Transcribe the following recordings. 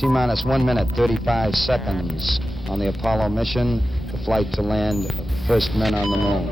T minus 1 minute 35 seconds on the Apollo mission, the flight to land the first men on the moon.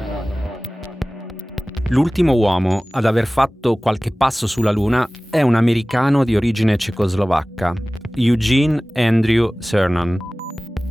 L'ultimo uomo ad aver fatto qualche passo sulla Luna è un americano di origine cecoslovacca, Eugene Andrew Cernan.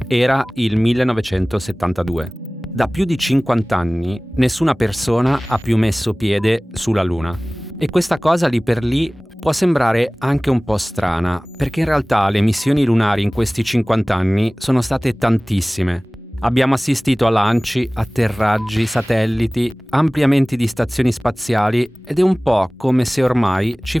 Era il 1972. Da più di 50 anni nessuna persona ha più messo piede sulla Luna. E questa cosa lì per lì può sembrare anche un po' strana, perché in realtà le missioni lunari in questi 50 anni sono state tantissime Abbiamo assistito a lanci, atterraggi, satelliti, ampliamenti di stazioni spaziali ed è un po' come se ormai ci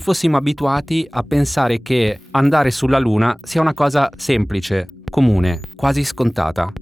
fossimo abituati a pensare che andare sulla Luna sia una cosa semplice, comune, quasi scontata.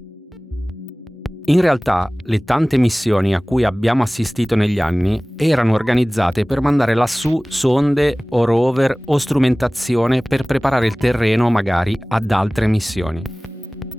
In realtà, le tante missioni a cui abbiamo assistito negli anni erano organizzate per mandare lassù sonde o rover o strumentazione per preparare il terreno magari ad altre missioni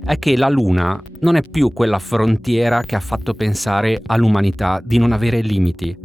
è che la Luna non è più quella frontiera che ha fatto pensare all'umanità di non avere limiti.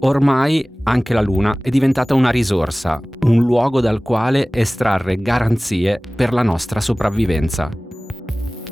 Ormai anche la Luna è diventata una risorsa, un luogo dal quale estrarre garanzie per la nostra sopravvivenza.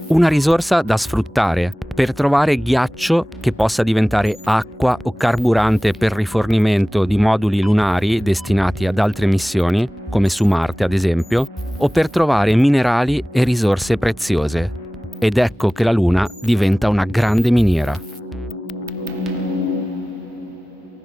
Una risorsa da sfruttare per trovare ghiaccio che possa diventare acqua o carburante per rifornimento di moduli lunari destinati ad altre missioni, come su Marte ad esempio, o per trovare minerali e risorse preziose. Ed ecco che la Luna diventa una grande miniera.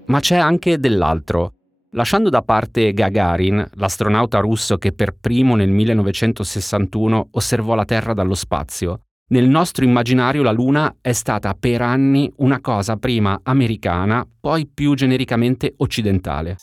Ma c'è anche dell'altro. Lasciando da parte Gagarin, l'astronauta russo che per primo nel 1961 osservò la Terra dallo spazio, nel nostro immaginario la Luna è stata per anni una cosa prima americana, poi più genericamente occidentale.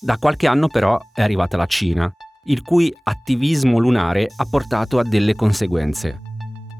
Da qualche anno però è arrivata la Cina, il cui attivismo lunare ha portato a delle conseguenze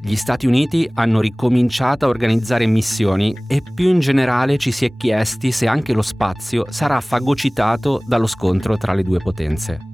gli Stati Uniti hanno ricominciato a organizzare missioni e più in generale ci si è chiesti se anche lo spazio sarà fagocitato dallo scontro tra le due potenze.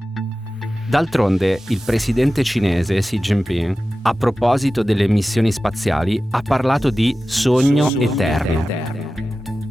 D'altronde, il presidente cinese Xi Jinping, a proposito delle missioni spaziali, ha parlato di sogno, eterno.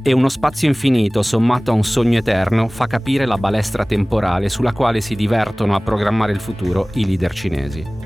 E uno spazio infinito sommato a un sogno eterno fa capire la balestra temporale sulla quale si divertono a programmare il futuro i leader cinesi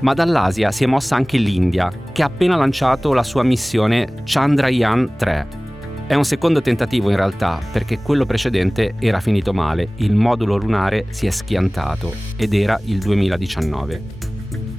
ma dall'Asia si è mossa anche l'India, che ha appena lanciato la sua missione Chandrayaan 3. È un secondo tentativo in realtà, perché quello precedente era finito male, il modulo lunare si è schiantato ed era il 2019.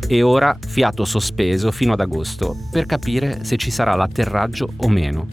E ora fiato sospeso fino ad agosto, per capire se ci sarà l'atterraggio o meno.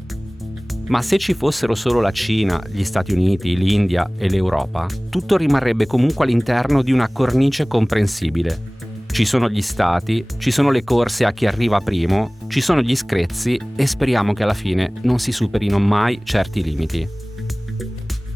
Ma se ci fossero solo la Cina, gli Stati Uniti, l'India e l'Europa, tutto rimarrebbe comunque all'interno di una cornice comprensibile, ci sono gli stati, ci sono le corse a chi arriva primo, ci sono gli screzzi e speriamo che alla fine non si superino mai certi limiti.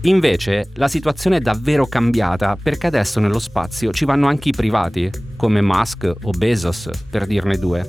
Invece la situazione è davvero cambiata perché adesso nello spazio ci vanno anche i privati, come Musk o Bezos, per dirne due,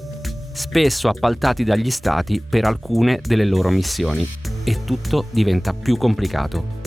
spesso appaltati dagli stati per alcune delle loro missioni e tutto diventa più complicato.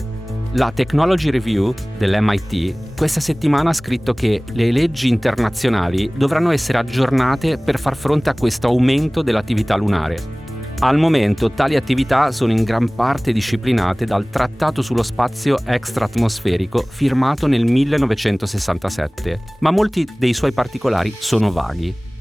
La Technology Review dell'MIT questa settimana ha scritto che le leggi internazionali dovranno essere aggiornate per far fronte a questo aumento dell'attività lunare. Al momento tali attività sono in gran parte disciplinate dal Trattato sullo spazio extraatmosferico firmato nel 1967, ma molti dei suoi particolari sono vaghi.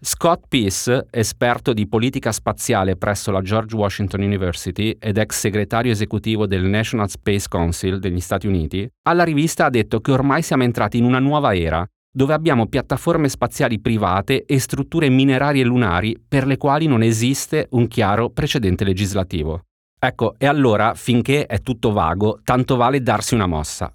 Scott Peace, esperto di politica spaziale presso la George Washington University ed ex segretario esecutivo del National Space Council degli Stati Uniti, alla rivista ha detto che ormai siamo entrati in una nuova era, dove abbiamo piattaforme spaziali private e strutture minerarie lunari per le quali non esiste un chiaro precedente legislativo. Ecco, e allora, finché è tutto vago, tanto vale darsi una mossa.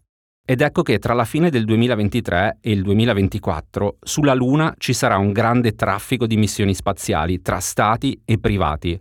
Ed ecco che tra la fine del 2023 e il 2024 sulla Luna ci sarà un grande traffico di missioni spaziali tra stati e privati.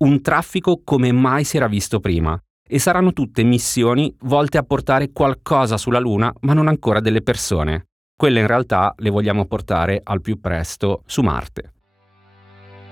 Un traffico come mai si era visto prima. E saranno tutte missioni volte a portare qualcosa sulla Luna, ma non ancora delle persone. Quelle in realtà le vogliamo portare al più presto su Marte.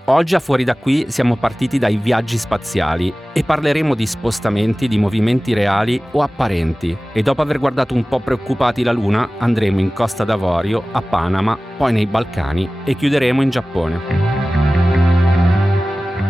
Oggi a Fuori da qui siamo partiti dai viaggi spaziali e parleremo di spostamenti, di movimenti reali o apparenti e dopo aver guardato un po' preoccupati la Luna andremo in Costa d'Avorio, a Panama, poi nei Balcani e chiuderemo in Giappone.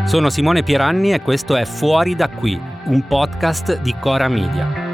Sono Simone Pieranni e questo è Fuori da qui, un podcast di Cora Media.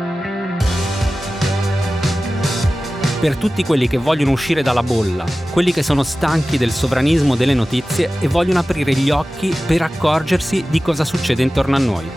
Per tutti quelli che vogliono uscire dalla bolla, quelli che sono stanchi del sovranismo delle notizie e vogliono aprire gli occhi per accorgersi di cosa succede intorno a noi.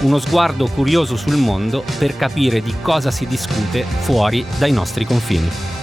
Uno sguardo curioso sul mondo per capire di cosa si discute fuori dai nostri confini.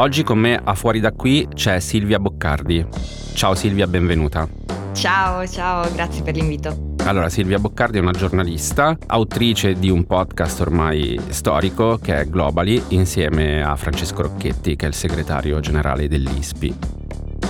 Oggi con me a fuori da qui c'è Silvia Boccardi. Ciao Silvia, benvenuta. Ciao, ciao, grazie per l'invito. Allora, Silvia Boccardi è una giornalista, autrice di un podcast ormai storico che è Globally, insieme a Francesco Rocchetti, che è il segretario generale dell'ISPI.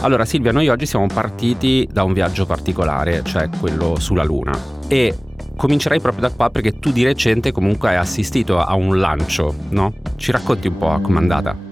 Allora, Silvia, noi oggi siamo partiti da un viaggio particolare, cioè quello sulla Luna. E comincerei proprio da qua perché tu di recente comunque hai assistito a un lancio, no? Ci racconti un po' com'è andata?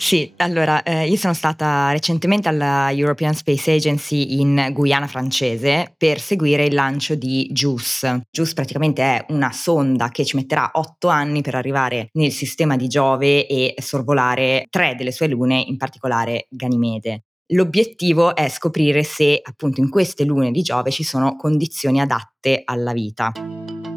Sì, allora eh, io sono stata recentemente alla European Space Agency in Guyana francese per seguire il lancio di JUICE. JUICE praticamente è una sonda che ci metterà otto anni per arrivare nel sistema di Giove e sorvolare tre delle sue lune, in particolare Ganimede. L'obiettivo è scoprire se appunto in queste lune di Giove ci sono condizioni adatte alla vita.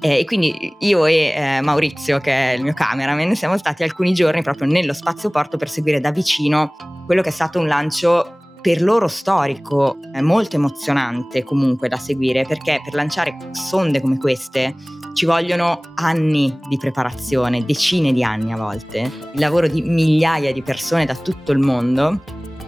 Eh, e quindi io e eh, Maurizio, che è il mio cameraman, siamo stati alcuni giorni proprio nello spazioporto per seguire da vicino quello che è stato un lancio per loro storico, è molto emozionante comunque da seguire perché per lanciare sonde come queste ci vogliono anni di preparazione, decine di anni a volte, il lavoro di migliaia di persone da tutto il mondo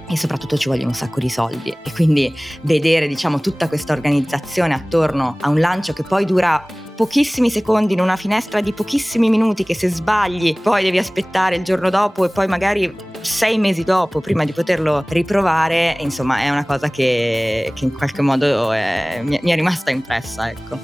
e soprattutto ci vogliono un sacco di soldi. E quindi vedere diciamo tutta questa organizzazione attorno a un lancio che poi dura pochissimi secondi in una finestra di pochissimi minuti che se sbagli poi devi aspettare il giorno dopo e poi magari sei mesi dopo prima di poterlo riprovare insomma è una cosa che, che in qualche modo è, mi, mi è rimasta impressa ecco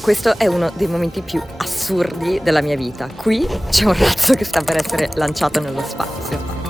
questo è uno dei momenti più assurdi della mia vita. Qui c'è un razzo che sta per essere lanciato nello spazio.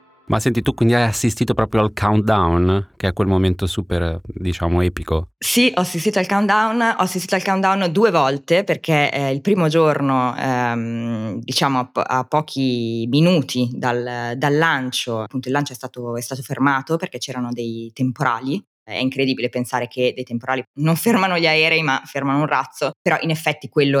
Ma senti, tu quindi hai assistito proprio al countdown, che è quel momento super, diciamo, epico? Sì, ho assistito al countdown, ho assistito al countdown due volte perché eh, il primo giorno, ehm, diciamo a, po- a, pochi minuti dal, dal, lancio, appunto il lancio è stato, è stato fermato perché c'erano dei temporali è incredibile pensare che dei temporali non fermano gli aerei ma fermano un razzo, però in effetti quello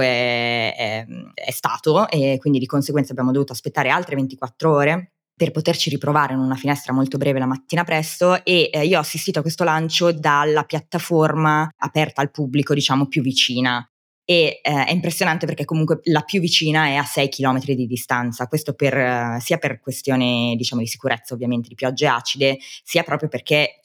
è, è, è stato e quindi di conseguenza abbiamo dovuto aspettare altre 24 ore per poterci riprovare in una finestra molto breve la mattina presto e eh, io ho assistito a questo lancio dalla piattaforma aperta al pubblico, diciamo più vicina. E eh, è impressionante perché comunque la più vicina è a 6 km di distanza, questo per, eh, sia per questione diciamo, di sicurezza ovviamente di piogge acide, sia proprio perché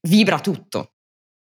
vibra tutto,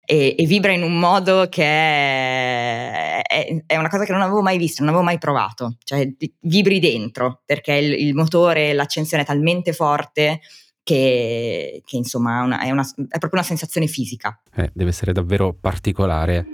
e, e, vibra in un modo che è, è, è, una cosa che non avevo mai visto, non avevo mai provato, cioè vibri dentro perché il, il motore, l'accensione è talmente forte che, che insomma una, è, una, è, proprio una sensazione fisica. Eh, deve essere davvero particolare.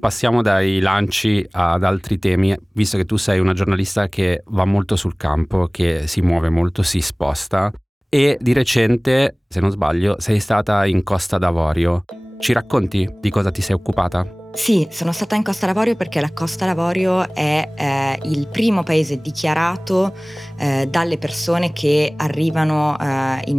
Passiamo dai lanci ad altri temi, visto che tu sei una giornalista che va molto sul campo, che si muove molto, si sposta e di recente, se non sbaglio, sei stata in Costa d'Avorio. Ci racconti di cosa ti sei occupata? Sì, sono stata in Costa d'Avorio perché la Costa d'Avorio è eh, il primo paese dichiarato eh, dalle persone che arrivano eh, in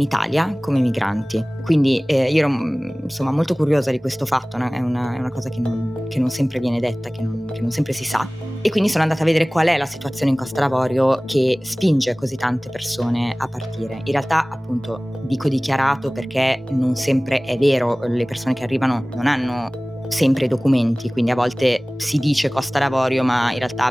Italia come migranti. Quindi eh, io ero mm, insomma, molto curiosa di questo fatto, no? è, una, è, una, cosa che non, che non, sempre viene detta, che non, che non sempre si sa. E quindi sono andata a vedere qual è la situazione in Costa d'Avorio che spinge così tante persone a partire. In realtà, appunto, dico dichiarato perché non sempre è vero, le persone che arrivano non hanno sempre i documenti, quindi a volte si dice Costa d'Avorio ma in realtà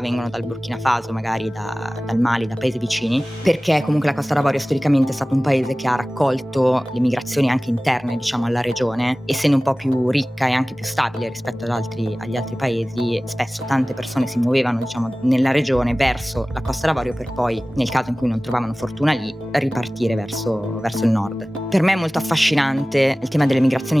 vengono dal Burkina Faso, magari da, dal Mali, da paesi vicini, perché comunque la Costa d'Avorio storicamente è stato un paese che ha raccolto le migrazioni anche interne diciamo alla regione, essendo un po' più ricca e anche più stabile rispetto altri, agli altri paesi, spesso tante persone si muovevano diciamo nella regione verso la Costa d'Avorio per poi nel caso in cui non trovavano fortuna lì ripartire verso, verso il nord. Per me è molto affascinante il tema delle migrazioni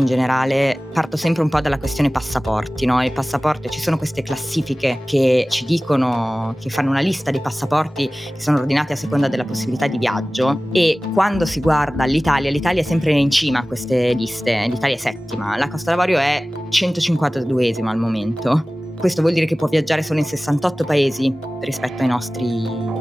in generale, parto sempre un po' dalla questione questione passaporti, no? Il passaporto, ci sono queste classifiche che ci dicono, che fanno una lista di passaporti che sono ordinati a seconda della possibilità di viaggio e quando si guarda l'Italia, l'Italia è sempre in cima a queste liste, l'Italia è settima, la Costa d'Avorio è 152esima al momento Questo vuol dire che può viaggiare solo in 68 paesi rispetto ai nostri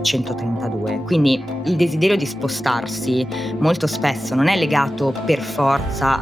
132. Quindi il desiderio di spostarsi molto spesso non è legato per forza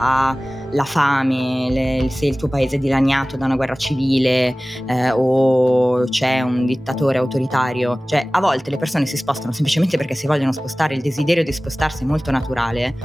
alla fame, le, se il tuo paese è dilaniato da una guerra civile eh, o c'è un dittatore autoritario. Cioè, a volte le persone si spostano semplicemente perché si vogliono spostare, il desiderio di spostarsi è molto naturale.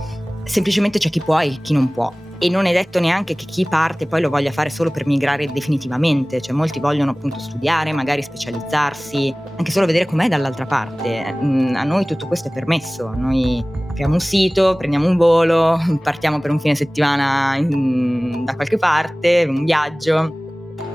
Semplicemente c'è chi può e chi non può e non è detto neanche che chi parte poi lo voglia fare solo per migrare definitivamente, cioè molti vogliono appunto studiare, magari specializzarsi, anche solo vedere com'è dall'altra parte. Mm, a noi tutto questo è permesso, noi apriamo un sito, prendiamo un volo, partiamo per un fine settimana in, da qualche parte, un viaggio.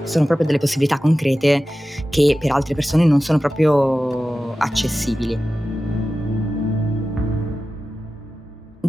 Sono proprio delle possibilità concrete che per altre persone non sono proprio accessibili.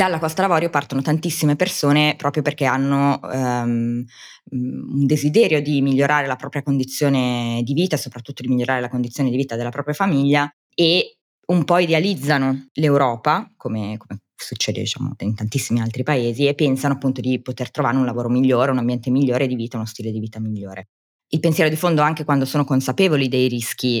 Dalla Costa d'Avorio partono tantissime persone proprio perché hanno um, un desiderio di migliorare la propria condizione di vita soprattutto di migliorare la condizione di vita della propria famiglia e un po' idealizzano l'Europa, come, come succede diciamo, in tantissimi altri paesi, e pensano appunto di poter trovare un lavoro migliore, un ambiente migliore di vita, uno stile di vita migliore. Il pensiero di fondo, anche quando sono consapevoli dei rischi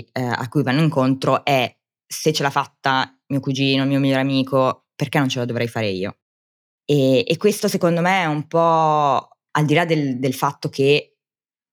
eh, a cui vanno incontro, è se ce l'ha fatta mio cugino, mio migliore amico, perché non ce la dovrei fare io? E, e questo secondo me è un po' al di là del, del, fatto che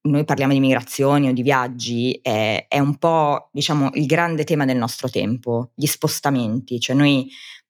noi parliamo di migrazioni o di viaggi, è, è, un po' diciamo il grande tema del nostro tempo, gli spostamenti, cioè noi,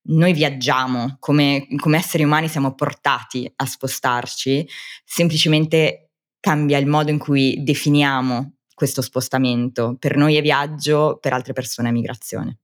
noi viaggiamo come, come esseri umani siamo portati a spostarci, semplicemente cambia il modo in cui definiamo questo spostamento. Per noi è viaggio, per altre persone è migrazione.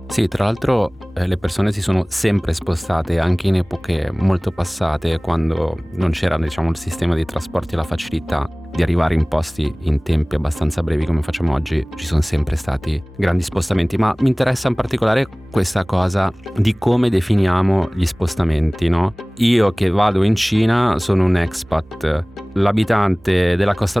Sì, tra l'altro eh, le persone si sono sempre spostate anche in epoche molto passate, quando non c'era diciamo, il sistema di trasporti e la facilità di arrivare in posti in tempi abbastanza brevi come facciamo oggi, ci sono sempre stati grandi spostamenti, ma mi interessa in particolare questa cosa di come definiamo gli spostamenti, no? Io che vado in Cina sono un expat, l'abitante della Costa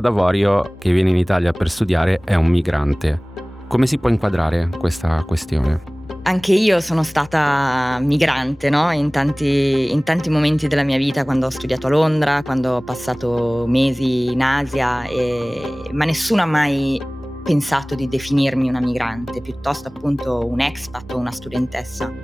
d'Avorio che viene in Italia per studiare è un migrante. Come si può inquadrare questa questione? Anche io sono stata migrante no? in, tanti, in, tanti, momenti della mia vita, quando ho studiato a Londra, quando ho passato mesi in Asia, e... ma nessuno ha mai pensato di definirmi una migrante, piuttosto appunto un expat o una studentessa.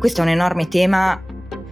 Questo è un enorme tema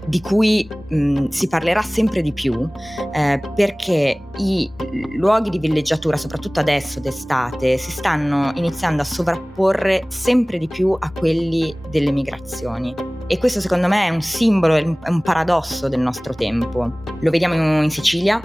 di cui mh, si parlerà sempre di più eh, perché i luoghi di villeggiatura, soprattutto adesso d'estate, si stanno iniziando a sovrapporre sempre di più a quelli delle migrazioni. E questo secondo me è un simbolo, è un paradosso del nostro tempo. Lo vediamo in Sicilia,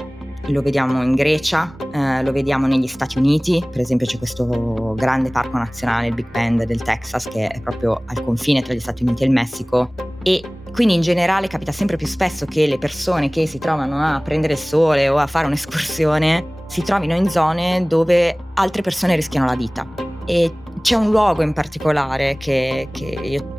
lo vediamo in Grecia, eh, lo vediamo negli Stati Uniti, per esempio c'è questo grande parco nazionale, il Big Bend del Texas, che è proprio al confine tra gli Stati Uniti e il Messico e quindi in generale capita sempre più spesso che le persone che si trovano a prendere il sole o a fare un'escursione si trovino in zone dove altre persone rischiano la vita. E c'è un luogo in particolare che, che io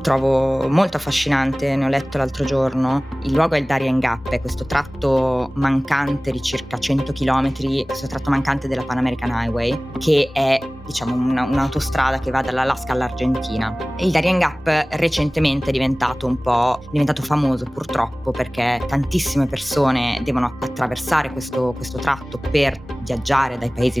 trovo molto affascinante, ne ho letto l'altro giorno. Il luogo è il Darien Gap, è questo tratto mancante di circa 100 km, questo tratto mancante della Pan American Highway, che è diciamo una, un'autostrada che va dall'Alaska all'Argentina. Il Darien Gap recentemente è diventato un po' diventato famoso purtroppo perché tantissime persone devono attraversare questo, questo tratto per viaggiare dai paesi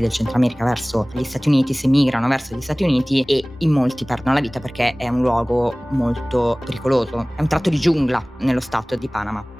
del Centro America verso gli Stati Uniti, si migrano verso gli Stati Uniti e in molti perdono la vita perché è un luogo molto pericoloso. È un tratto di giungla nello stato di Panama.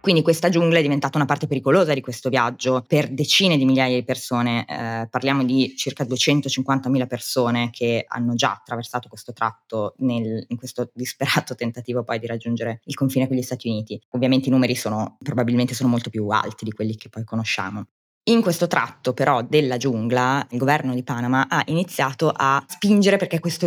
Quindi questa giungla è diventata una parte pericolosa di questo viaggio per decine di migliaia di persone, eh, parliamo di circa 250.000 persone che hanno già attraversato questo tratto nel, in questo disperato tentativo poi di raggiungere il confine con gli Stati Uniti. Ovviamente i numeri sono probabilmente sono molto più alti di quelli che poi conosciamo. In questo tratto però della giungla il governo di Panama ha iniziato a spingere perché questo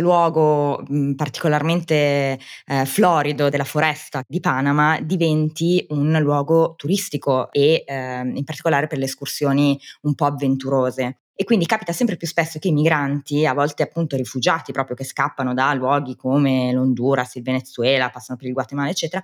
luogo mh, particolarmente eh, florido della foresta di Panama diventi un luogo turistico e eh, in particolare per le escursioni un po' avventurose. E quindi capita sempre più spesso che i migranti, a volte appunto rifugiati proprio che scappano da luoghi come l'Honduras, il Venezuela, passano per il Guatemala, eccetera,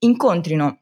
incontrino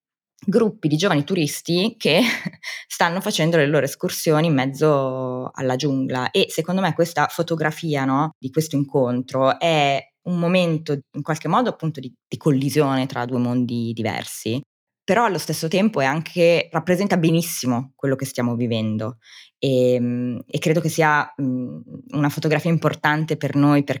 gruppi di giovani turisti che stanno facendo le loro escursioni in mezzo alla giungla. E secondo me questa fotografia no, di questo incontro è un momento in qualche modo appunto di, di collisione tra due mondi diversi però allo stesso tempo anche, rappresenta benissimo quello che stiamo vivendo. E, ehm, e credo che sia mh, una fotografia importante per noi per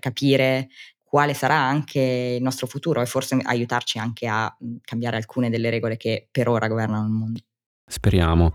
capire quale sarà anche il nostro futuro e forse aiutarci anche a cambiare alcune delle regole che per ora governano il mondo. Speriamo.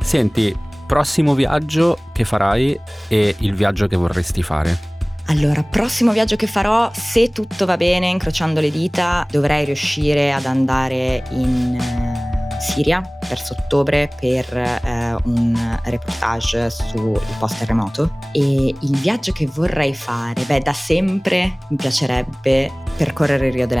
Senti, prossimo viaggio che farai e il viaggio che vorresti fare? Allora, prossimo viaggio che farò, se tutto va bene, incrociando le dita, dovrei riuscire ad andare in uh, Siria verso ottobre per uh, un reportage sul post terremoto. E il viaggio che vorrei fare, beh, da sempre mi piacerebbe percorrere il Rio delle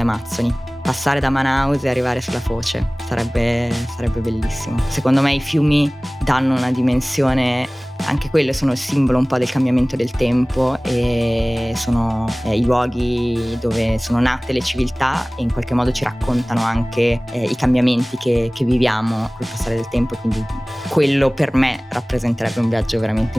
Amazzoni passare da Manaus e arrivare sulla foce. Sarebbe, sarebbe bellissimo. Secondo me i fiumi danno una dimensione anche quelle sono il simbolo un po' del cambiamento del tempo e sono eh, i luoghi dove sono nate le civiltà e in qualche modo ci raccontano anche eh, i cambiamenti che, che viviamo col passare del tempo, quindi quello per me rappresenterebbe un viaggio veramente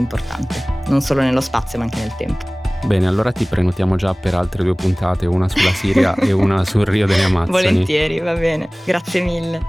importante, non solo nello spazio ma anche nel tempo. Bene, allora ti prenotiamo già per altre due puntate, una sulla Siria e una sul Rio delle Amazzoni. Volentieri, va bene. Grazie mille.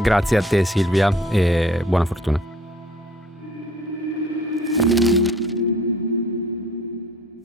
Grazie a te Silvia e buona fortuna.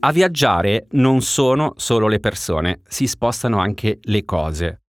A viaggiare non sono solo le persone, si spostano anche le cose.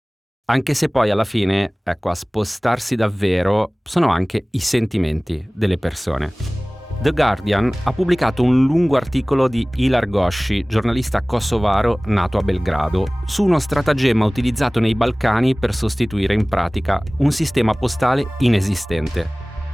Anche se poi alla fine, ecco, a spostarsi davvero sono anche i sentimenti delle persone. The Guardian ha pubblicato un lungo articolo di Ilar Goshi, giornalista kosovaro nato a Belgrado, su uno stratagemma utilizzato nei Balcani per sostituire in pratica un sistema postale inesistente.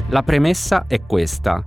La premessa è questa.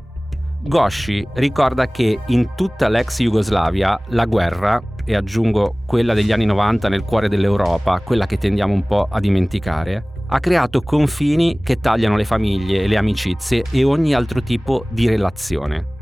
Goshi ricorda che in tutta l'ex Jugoslavia la guerra, e aggiungo quella degli anni 90 nel cuore dell'Europa, quella che tendiamo un po' a dimenticare, ha creato confini che tagliano le famiglie le amicizie e ogni altro tipo di relazione.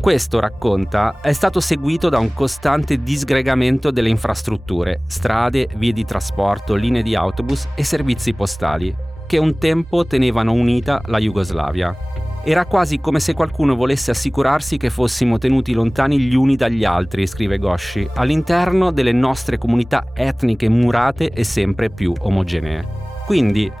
Questo, racconta, è stato seguito da un costante disgregamento delle infrastrutture, strade, vie di trasporto, linee di autobus e servizi postali, che un tempo tenevano unita la Jugoslavia. Era quasi come se qualcuno volesse assicurarsi che fossimo tenuti lontani gli uni dagli altri, scrive Gosci, all'interno delle nostre comunità etniche murate e sempre più omogenee. Quindi,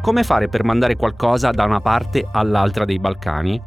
come fare per mandare qualcosa da una parte all'altra dei Balcani?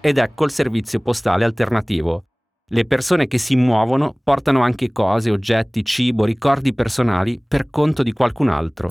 Ed ecco il servizio postale alternativo. Le persone che si muovono portano anche cose, oggetti, cibo, ricordi personali per conto di qualcun altro.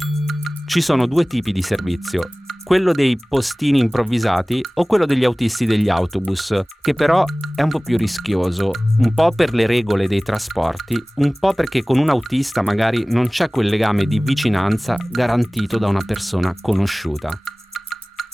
Ci sono due tipi di servizio, quello dei postini improvvisati o quello degli autisti degli autobus, che però è un po' più rischioso, un po' per le regole dei trasporti, un po' perché con un autista magari non c'è quel legame di vicinanza garantito da una persona conosciuta.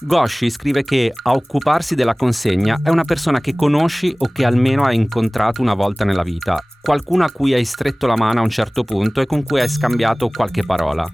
Goshi scrive che a occuparsi della consegna è una persona che conosci o che almeno hai incontrato una volta nella vita, qualcuno a cui hai stretto la mano a un certo punto e con cui hai scambiato qualche parola.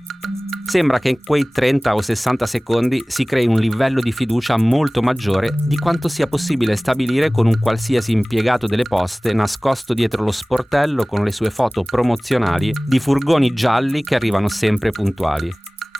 Sembra che in quei 30 o 60 secondi si crei un livello di fiducia molto maggiore di quanto sia possibile stabilire con un qualsiasi impiegato delle poste nascosto dietro lo sportello con le sue foto promozionali di furgoni gialli che arrivano sempre puntuali.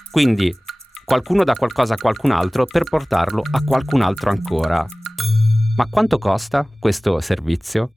Quindi qualcuno dà qualcosa a qualcun altro per portarlo a qualcun altro ancora. Ma quanto costa questo servizio?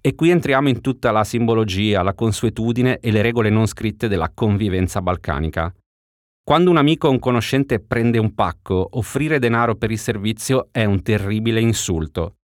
E qui entriamo in tutta la simbologia, la consuetudine e le regole non scritte della convivenza balcanica. Quando un amico o un conoscente prende un pacco, offrire denaro per il servizio è un terribile insulto.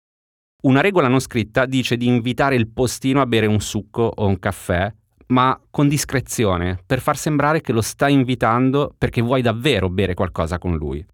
Una regola non scritta dice di invitare il postino a bere un succo o un caffè, ma con discrezione, per far sembrare che lo stai invitando perché vuoi davvero bere qualcosa con lui.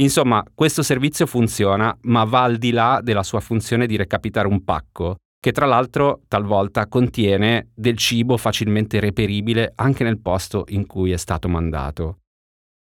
Insomma, questo servizio funziona, ma va al di là della sua funzione di recapitare un pacco che tra l'altro talvolta contiene del cibo facilmente reperibile anche nel posto in cui è stato mandato.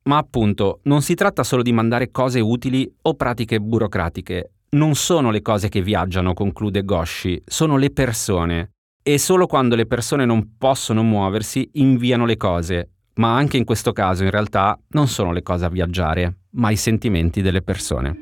Ma appunto, non si tratta solo di mandare cose utili o pratiche burocratiche. Non sono le cose che viaggiano, conclude Goshi, sono le persone. E solo quando le persone non possono muoversi inviano le cose. Ma anche in questo caso, in realtà, non sono le cose a viaggiare, ma i sentimenti delle persone.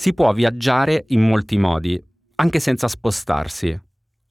Si può viaggiare in molti modi, anche senza spostarsi,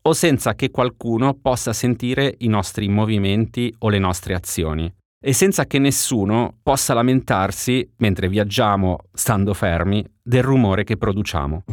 o senza che qualcuno possa sentire i nostri movimenti o le nostre azioni, e senza che nessuno possa lamentarsi, mentre viaggiamo stando fermi, del rumore che produciamo.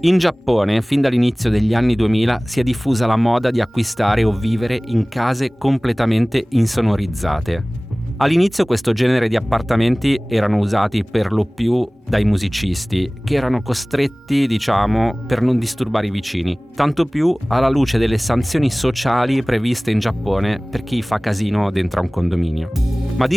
In Giappone, fin dall'inizio degli anni 2000, si è diffusa la moda di acquistare o vivere in case completamente insonorizzate. All'inizio questo genere di appartamenti erano usati per lo più dai musicisti, che erano costretti, diciamo, per non disturbare i vicini, tanto più alla luce delle sanzioni sociali previste in Giappone per chi fa casino dentro a un condominio. Ma di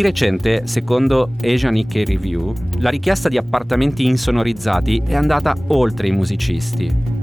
recente, secondo Asia Nikkei Review, la richiesta di appartamenti insonorizzati è andata oltre i musicisti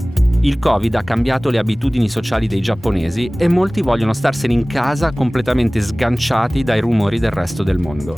il Covid ha cambiato le abitudini sociali dei giapponesi e molti vogliono starsene in casa completamente sganciati dai rumori del resto del mondo.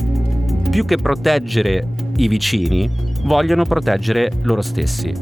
Più che proteggere i vicini, vogliono proteggere loro stessi.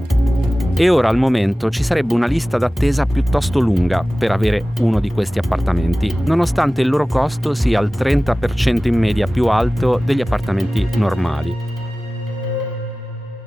E ora al momento ci sarebbe una lista d'attesa piuttosto lunga per avere uno di questi appartamenti, nonostante il loro costo sia al 30% in media più alto degli appartamenti normali.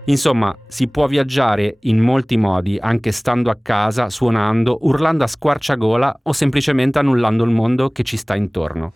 Insomma, si può viaggiare in molti modi, anche stando a casa, suonando, urlando a squarciagola o semplicemente annullando il mondo che ci sta intorno.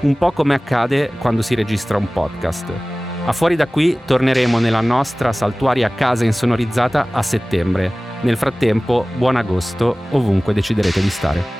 Un po' come accade quando si registra un podcast. A fuori da qui torneremo nella nostra saltuaria casa insonorizzata a settembre. Nel frattempo, buon agosto ovunque deciderete di stare.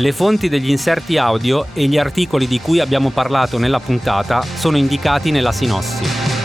Le fonti degli inserti audio e gli articoli di cui abbiamo parlato nella puntata sono indicati nella sinossi.